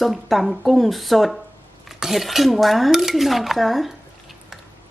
ส้มตำกุ้งสด เห็ดพึ่งหวานพี่น้องจ้า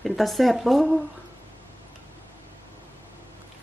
เป็นตาแซ่บบ่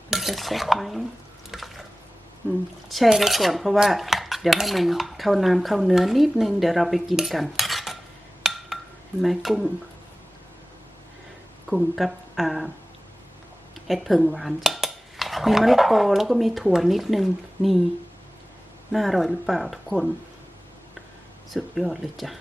เป็นตาแซ่บไหมแช่ไว้ก่อนเพราะว่า เดี๋ยวให้มันเข้าน้ำเข้าเนื้อนิดนึง เดี๋ยวเราไปกินกัน เห็นไหมกุ้ง กุ้งกับอ่าเห็ดเพิงหวานจ้ะมีมะละกอแล้วก็มีถั่วนิดนึงนี่น่าอร่อยหรือเปล่าทุกคน สุดยอดเลยจ้ะ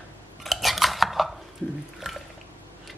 ม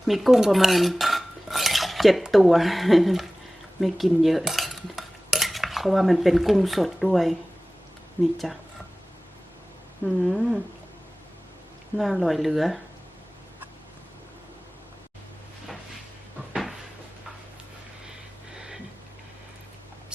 มีกุ้งประมาณเจ็ดตัว ไม่กินเยอะ เพราะว่ามันเป็นกุ้งสดด้วย นี่จ้ะ อืม น่าอร่อยเหลือ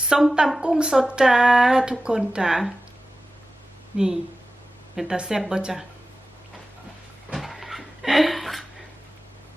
ส้มตำกุ้งสดจ้า ทุกคนจ้านี่ เป็นตาแซ่บบ่จ้ะ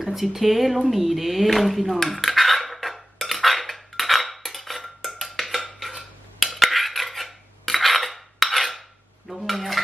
กันสิเทลงหมีเด้พี่น้อง ลงแล้ว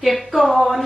เก็บก่อน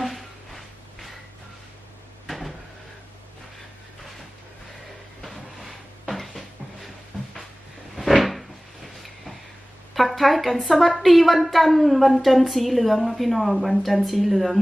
ทักทายกันสวัสดีวันจันทร์วันจันทร์สีเหลืองนะพี่น้องวันจันทร์สีเหลือง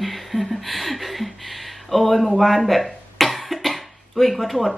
โอ้ยเมื่อวานแบบ อุ้ยขอโทษ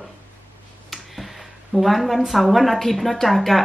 เมื่อวานวันเสาร์วันอาทิตย์เนาะจากะ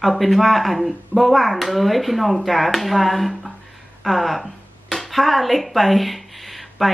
เอาเป็นว่าอันบ่ว่างเลย พี่น้องจ๋าเพราะว่าอ่าผ้าเล็กไป ไป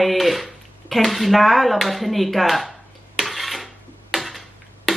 แข่งกีฬาแล้วบัดเทนีกะ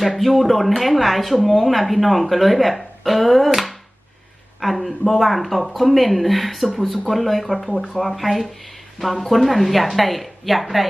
แบบยู่ดนแห้งหลายชั่วโมงนะพี่น้องก็เลยแบบ เออ อันบาวางตอบคอมเมนต์สุภูสุคนเลยขอโทษขออภัยบางคนนั่นอยากได้อยากได้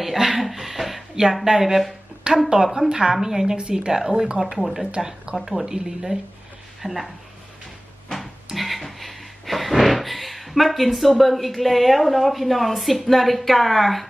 อยากได้แบบคำตอบคำถามอหย่างจังสี่กะโอ้ยขอโทษด้วยจ้ะขอโทษอีลีเลยหันละมากินซูเบิงอีกแล้วเนาะพี่น้องสิบนาฬิกา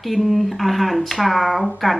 กินอาหารเช้ากัน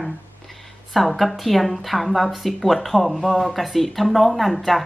เสากับเทียงถามว่าสิปวดท้องบอกะสิทำน้องนั่นจ้ะ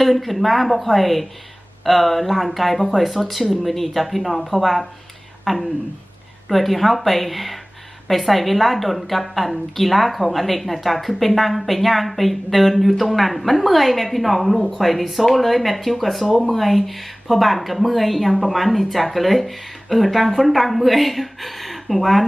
ตื่นขึ้นมาบ่ค่อย เอ่อร่างกายบ่ค่อยสดชื่นมื้อนี้จ้ะพี่น้อง เพราะว่าอันโดยที่เฮาไปไปใส่เวลาดนกับอันกีฬาของอเล็กนะจ๊ะคือไปนั่งไปย่างไปเดินอยู่ตรงนั้น มันเมื่อยแม่พี่น้องลูกข่อยนี่โซ่เลยแมทธิวกับโซ่เมื่อยพอบ้านกับเมื่อยอยังประมาณนี้จ้ะก็เลย เออต่างคนต่างเมื่อยเมื่อวาน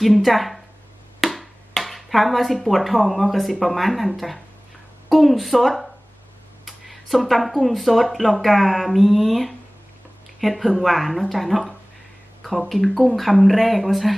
กินจ้ะถามว่าสิปวดท้องบ่ก็สิประมาณนั้นจ้ะกุ้งสด ส้มตำกุ้งสดแล้วก็มีเห็ดเผิงหวานเนาะจ้าเนาะขอกินกุ้งคำแรกว่าซะ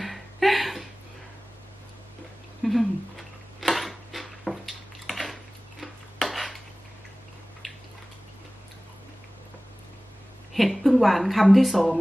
เห็ดพึ่งหวานคำที่สอง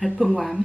เห็ดพึ่งหวาน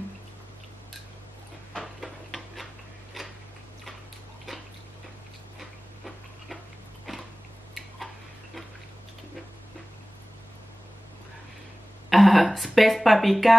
อ่าสเปซปาปิก้า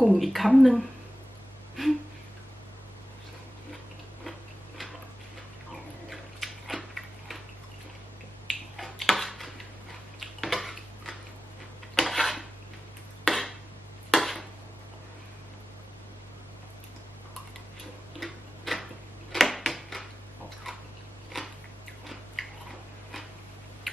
กุ้งอีกคำหนึ่ง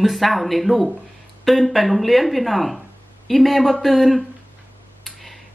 มื้อเช้าในลูก ตื่นไปโรงเรียนพี่น้อง อีแม่บ่ตื่น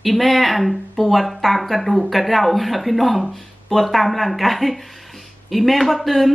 อีแม่อันปวดตามกระดูกกระเดาพี่น้อง ปวดตามร่างกาย อีแม่บ่ตื่น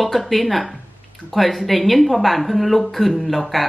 ปกติน่ะข่อยสิได้ยินพอบานเพิ่นลุกขึ้นแล้วก็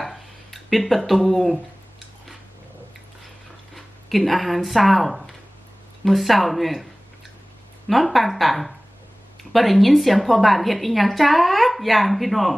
ปิดประตู กินอาหารเช้ามื้อเช้าเนี่ยนอนปางตายบ่ได้ยินเสียงพอบานเฮ็ดอีหยังจักอย่างพี่น้อง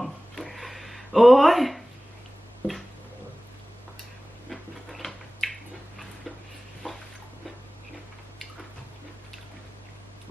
โอ้ย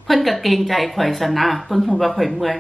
เพิ่นก็เกรงใจข่อยสนะเพิ่นฮู้ว่าข่อยเมื่อย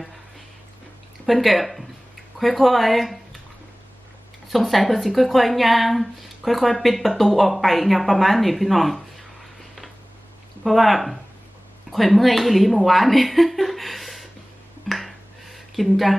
เพิ่นก็ค่อยๆ สงสัยเพิ่นสิค่อยๆย่าง ค่อยๆ ปิดประตูออกไปอย่างประมาณนี้พี่น้อง เพราะว่าข่อยเมื่อยอีหลีเมื่อวานนี่กินจ้ะ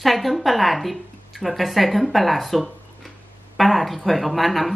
ใส่ทั้งปลาดิบแล้วก็ใส่ทั้งปลาสุกปลาที่ข่อยออกมาน้ำ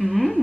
อืม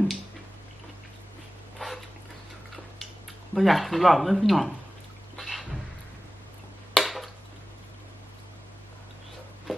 บ่อยากถือบอกเลยพี่น้อง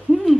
อืม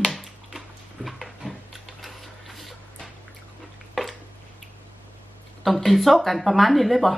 ต้องกินโซกันประมาณนี้เลยบ่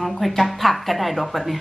น้องค่อยจับถาด ก็ได้ดอกแบบนี้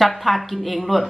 จับถาดกินเองรวด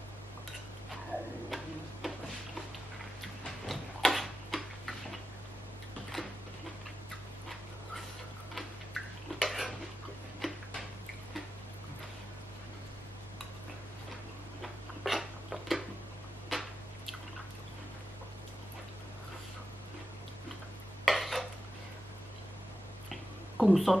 กุ้งสด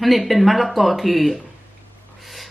อันนี้เป็นมะละกอที่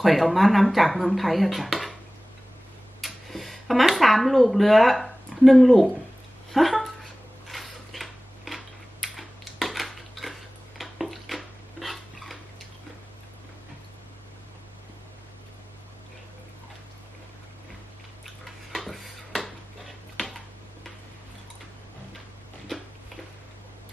ข่อยเอามาน้ำจากเมืองไทยอะจ้ะประมาณสามลูกเหลือหนึ่งลูก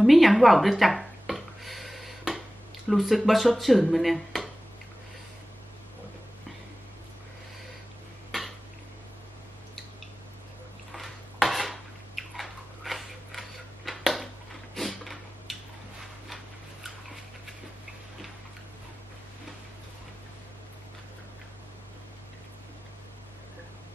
มันไม่หยังเว่าด้วยจ้ะรู้สึกบ่ชดชื่นมันเนี่ย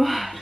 ว้า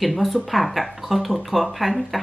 กินว่าสุภาพอะขอโทษขออภัยนะจ๊ะ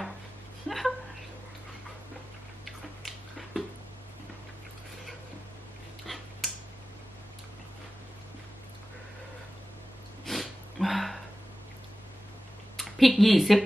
พริกยี่สิบ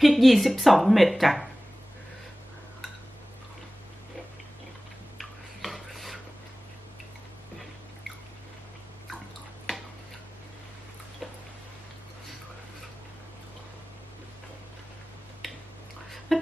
พริกยี่สิบสองเม็ดจ้ะ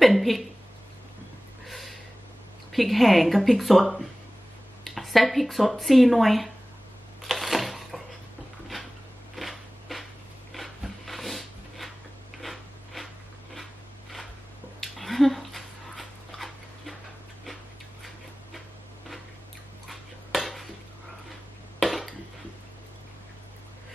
เป็นพริกพริกแห้งกับพริกสด ใส่พริกสดสี่หน่วยเ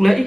หลืออี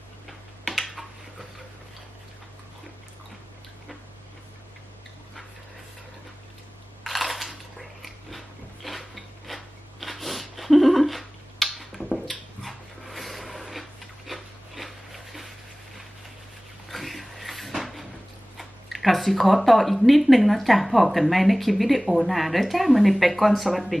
สิขอต่ออีกนิดนึงนะจ๊ะพอกันไหมในคลิปวิดีโอหน้าเด้อจ้ามันนี่ไปก่อนสวัสดี